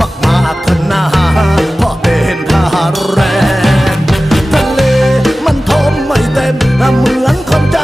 มากมากขนนาพ่อเป็นทารแรงทะเลมันทมไม่เต็มน้ำมือลังคนใจ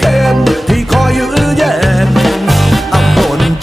เข้มที่คอยยื้อแย่งอับ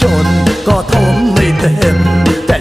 จนก็ทมไม่เต็มแต่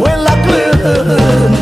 เวลากลืน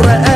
แรง